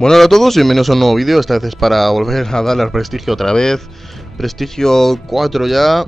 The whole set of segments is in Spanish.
Bueno, hola a todos, bienvenidos a un nuevo vídeo, esta vez es para volver a darle al prestigio otra vez, prestigio 4 ya,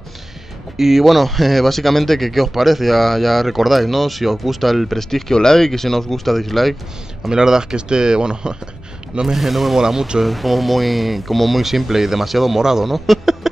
y bueno, eh, básicamente, ¿qué, ¿qué, os parece? Ya, ya, recordáis, ¿no? Si os gusta el prestigio, like, y si no os gusta, dislike, a mí la verdad es que este, bueno, no me, no me mola mucho, es como muy, como muy simple y demasiado morado, ¿no?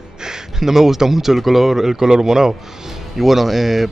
no me gusta mucho el color, el color morado, y bueno, eh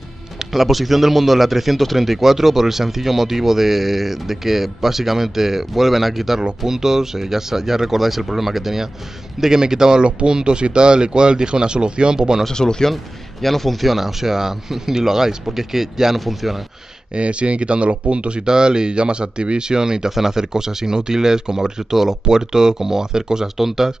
la posición del mundo es la 334 por el sencillo motivo de, que básicamente vuelven a quitar los puntos. Eh, ya, ya recordáis el problema que tenía de que me quitaban los puntos y tal y cual. Dije una solución, pues bueno, esa solución ya no funciona. O sea, ni lo hagáis porque es que ya no funciona. Eh, siguen quitando los puntos y tal y llamas a Activision y te hacen hacer cosas inútiles como abrir todos los puertos, como hacer cosas tontas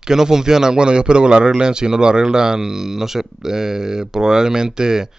que no funcionan. Bueno, yo espero que lo arreglen. Si no lo arreglan, no sé, eh, probablemente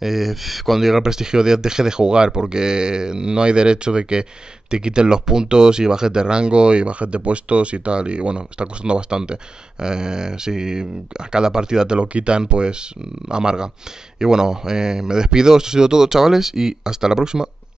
eh, cuando llega el prestigio 10 deje de jugar porque no hay derecho de que te quiten los puntos y bajes de rango y bajes de puestos y tal y bueno está costando bastante. Eh, si a cada partida te lo quitan pues amarga. Y bueno eh, me despido. Esto ha sido todo chavales y hasta la próxima